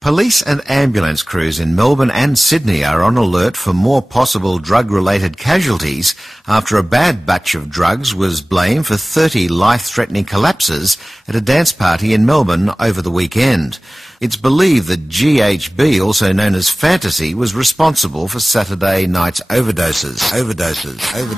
Police and ambulance crews in Melbourne and Sydney are on alert for more possible drug-related casualties after a bad batch of drugs was blamed for 30 life-threatening collapses at a dance party in Melbourne over the weekend. It's believed that GHB, also known as Fantasy, was responsible for Saturday night's overdoses. Overdoses. Overdoses.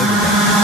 Overdoses.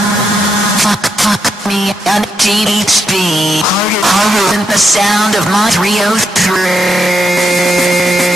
And GHB harder than the sound of my 303.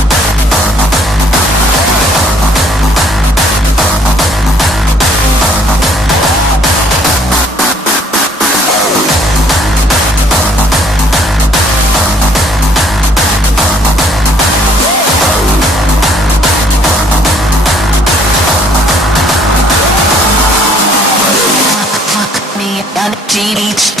GHB.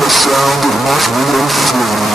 the sound of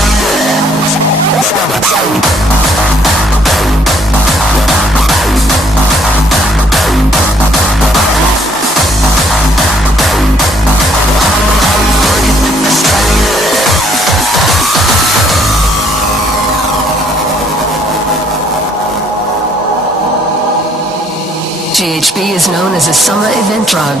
GHB is known as a summer event drug.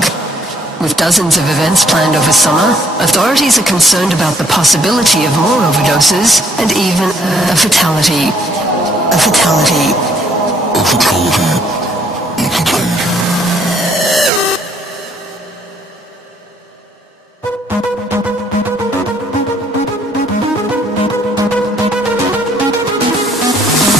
With dozens of events planned over summer, authorities are concerned about the possibility of more overdoses and even a fatality. A fatality.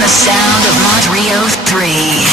the sound of Mont Rio 3.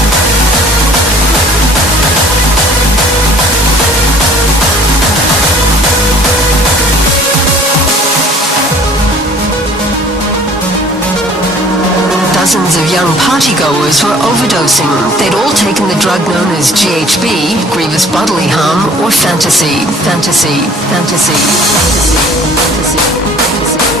Dozens of young partygoers were overdosing. They'd all taken the drug known as GHB, grievous bodily harm, or fantasy, fantasy, fantasy, fantasy, fantasy.